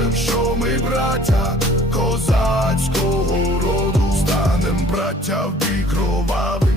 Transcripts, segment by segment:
покажем, що ми браття козацького роду. Станем браття в бій кровавий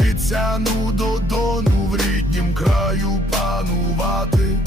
від сяну до дону в ріднім краю панувати.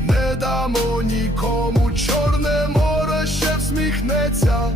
Не дамо нікому чорне море ще всміхнеться,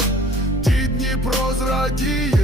ті Дніпро зрадіє